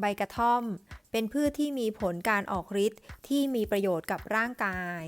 ใบกระท่อม เป็นพืชที่มีผลการออกฤทธิ์ที่มีประโยชน์กับร่างกาย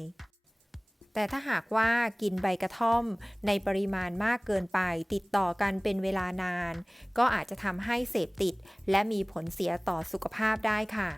แต่ถ้าหากว่ากินใบกระท่อมในปริมาณมากเกินไป ติดต่อกันเป็นเวลานาน ก็อาจจะทำให้เสพติด และมีผลเสียต่อสุขภาพได้ค่ะ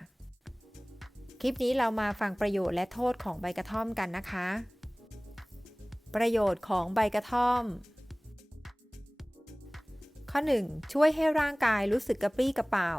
คลิปนี้เรามาฟังประโยชน์และโทษของใบกระท่อมกันนะคะ ประโยชน์ของใบกระท่อม ข้อ 1 ช่วยให้ร่างกายรู้สึกกระปรี้กระเป๋า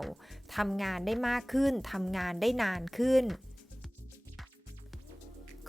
ทำงานได้มากขึ้นทำงานได้นานขึ้น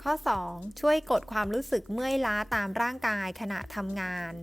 ข้อ 2 ช่วยกดความรู้สึกเมื่อยล้าตามร่างกายขณะทำงาน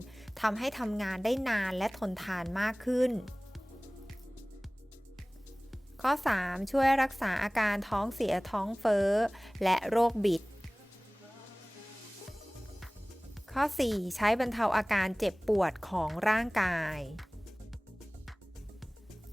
ทำให้ทำงานได้นานและทนทานมากขึ้น ข้อ 3 ช่วยรักษาอาการท้องเสียท้องเฟ้อ และโรคบิด ข้อ 4 ใช้บรรเทาอาการเจ็บปวดของร่างกาย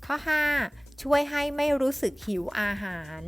ข้อ 5 ช่วยให้ไม่รู้สึกหิวอาหาร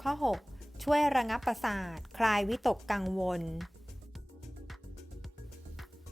ข้อ 6 ช่วยระงับประสาท คลายวิตกกังวล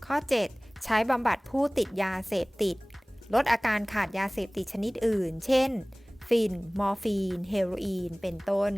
ข้อ 7 ใช้บำบัดผู้ติดยาเสพติด ลดอาการขาดยาเสพติดชนิดอื่น เช่น ฟิน มอร์ฟีน เฮโรอีน เป็นต้น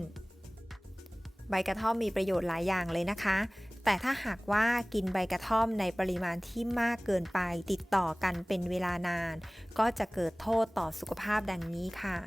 ใบกระท่อมมีประโยชน์หลายอย่างเลยนะคะ แต่ถ้าหากว่ากินใบกระท่อมในปริมาณที่มากเกินไปติดต่อกันเป็นเวลานาน ก็จะเกิดโทษต่อสุขภาพดังนี้ค่ะ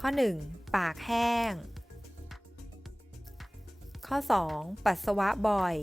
ข้อ 1. ปากแห้ง ข้อ 2. ปัสสาวะบ่อย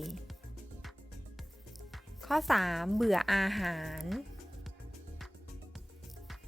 ข้อ 3. เบื่ออาหาร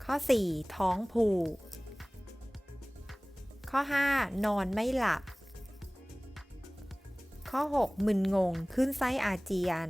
ข้อ 4. ท้องผูก ข้อ 5 นอนไม่หลับ ข้อ 6 มึนงงขึ้นไส้อาเจียน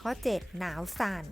ข้อ 7 หนาวสั่น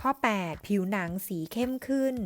ข้อ 8 ผิวหนังสีเข้มขึ้น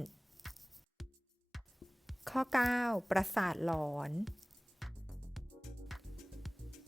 ข้อ 9 ประสาทหลอน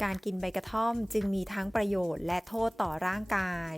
การกินใบกระท่อมจึงมีทั้งประโยชน์และโทษต่อร่างกาย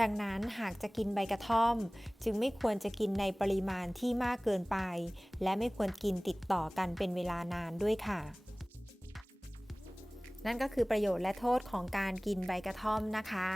ดังนั้นหากจะกินใบกระท่อม จึงไม่ควรจะกินในปริมาณที่มากเกินไป และไม่ควรกินติดต่อกันเป็นเวลานานด้วยค่ะ นั่นก็คือประโยชน์และโทษของการกินใบกระท่อมนะคะ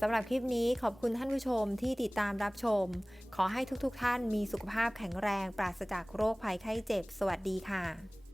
สำหรับคลิปนี้ขอบคุณท่านผู้ชมที่ติดตามรับชม ขอให้ทุกๆทท่านมีสุขภาพแข็งแรง ปราศจากโรคภัยไข้เจ็บ สวัสดีค่ะ